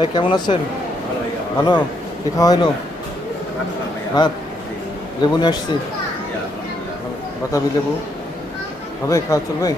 এই, কেমন আছেন? ভালো? কি খাওয়া হইল ভাত? লেবু নিয়ে আসছি। বাতাবি লেবু। হবে? খাওয়া চলবে?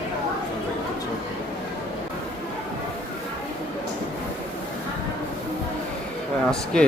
আজকে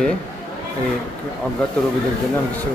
এই অজ্ঞাত রোগীদের জন্য আমি কিছু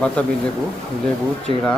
বাতাবি লেবু লেবু চিংড়া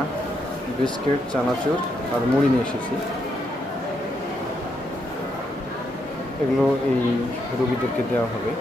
বিস্কিট, চানাচুর আর মুড়ি নিয়ে এসেছি। এগুলো এই রোগীদেরকে দেওয়া হবে।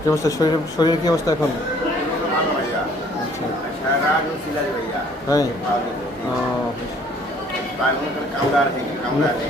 কি অবস্থা? শরীরের শরীরের কি অবস্থা এখন? তাই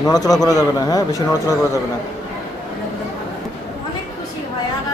নড়াচড়া করা যাবে না হ্যাঁ বেশি নড়াচড়া করা যাবে না। বাড়তি খাবার তো লাগেই তাই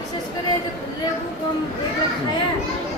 বিশেষ করে এই যে লেবু কম এগুলো খায়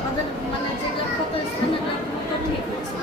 ওদের মানে যেগুলো ক্ষত স্থান এগুলো দ্রুত ঠিক হচ্ছে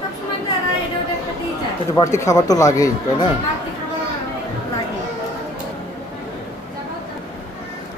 সবসময় তো এরা এটা ওটা একটা দিয়ে যায় একটু বাড়তি খাবার তো লাগেই তাই না বাড়তি খাবার লাগে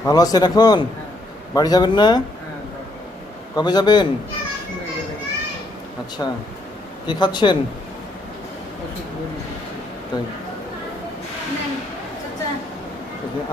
ভালো আছেন এখন? বাড়ি যাবেন না? কবে যাবেন? আচ্ছা কি খাচ্ছেন? তাই।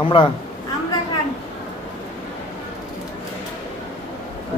আমরা।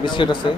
বিস্কিট আছে।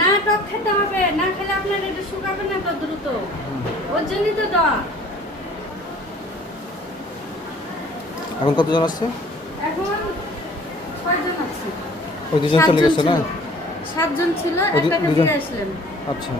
না টক খেতে হবে। না খেলে আপনার এটা শুকাবে না তো দ্রুত? ওর জন্যই তো দেওয়া এখন কতজন আছে? ওই দুজন চলে গেছে না। সাতজন ছিল একটাকে দিয়ে আসলেন। আচ্ছা।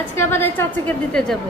আজকে আবার এই চাচিকে দিতে যাব।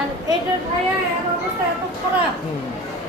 আর এটার ভাইয়া এর অবস্থা এত খারাপ।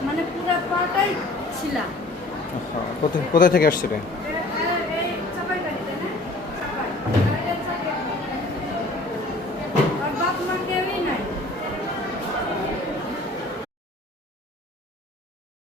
মানে পুরো পাটাই ছিলা। কোথায় থেকে আসছিলেন এ